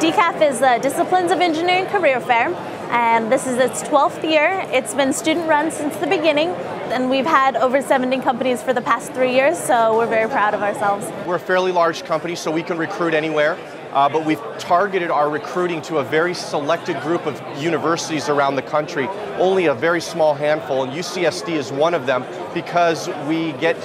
DECaF is the Disciplines of Engineering Career Fair, and this is its 12th year. It's been student run since the beginning, and we've had over 70 companies for the past three years, so we're very proud of ourselves. We're a fairly large company, so we can recruit anywhere. Uh, but we've targeted our recruiting to a very selected group of universities around the country, only a very small handful, and UCSD is one of them because we get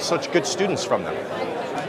such good students from them.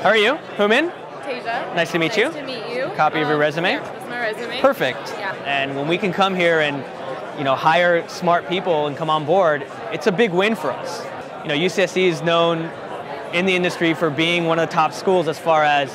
How are you? Human? Tasia. Nice to meet nice you. to meet you. Copy of your Um, resume? This is my resume. Perfect. Yeah. And when we can come here and you know hire smart people and come on board, it's a big win for us. You know, UCSD is known in the industry for being one of the top schools as far as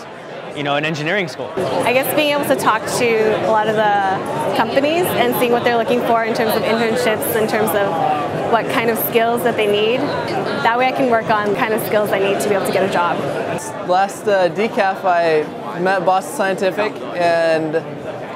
you know an engineering school. I guess being able to talk to a lot of the companies and seeing what they're looking for in terms of internships, in terms of what kind of skills that they need. That way I can work on kind of skills I need to be able to get a job. Last uh, DECaF, I met Boston Scientific, and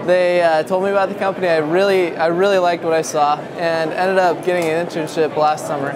they uh, told me about the company. I really, I really liked what I saw, and ended up getting an internship last summer.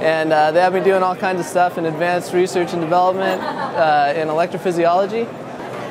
And uh, they have me doing all kinds of stuff in advanced research and development uh, in electrophysiology.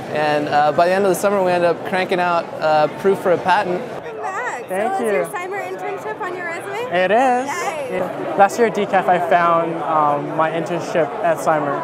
And uh, by the end of the summer, we ended up cranking out uh, proof for a patent. Back. Thank so you. is your Cymer internship on your resume? It is. Nice. Yeah. Last year at DECaF, I found um, my internship at Cymer.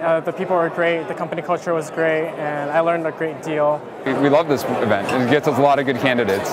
Uh, the people were great, the company culture was great, and I learned a great deal. We we love this event. It gets us a lot of good candidates.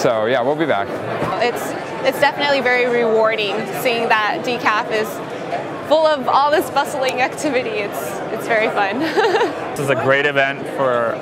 So yeah, we'll be back. It's it's definitely very rewarding seeing that DECaF is full of all this bustling activity. It's it's very fun. This is a great event for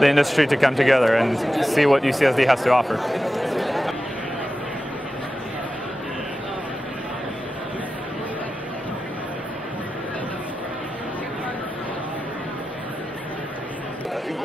the industry to come together and see what UCSD has to offer.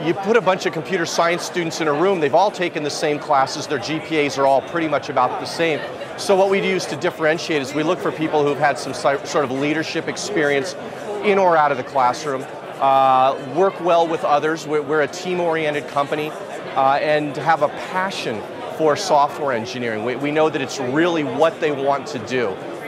You put a bunch of computer science students in a room, they've all taken the same classes, their GPAs are all pretty much about the same. So what we use to differentiate is we look for people who've had some sort of leadership experience in or out of the classroom, uh, work well with others, we're, we're a team-oriented company, uh, and have a passion for software engineering. We, we know that it's really what they want to do.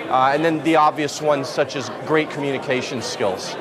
Uh, and then the obvious ones such as great communication skills.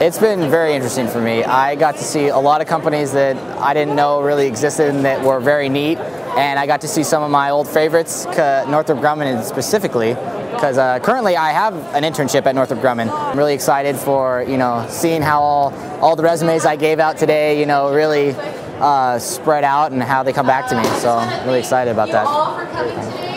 It's been very interesting for me. I got to see a lot of companies that I didn't know really existed and that were very neat. And I got to see some of my old favorites, Northrop Grumman specifically, because uh, currently I have an internship at Northrop Grumman. I'm really excited for you know seeing how all, all the resumes I gave out today, you know, really uh, spread out and how they come back to me. So I'm really excited about that.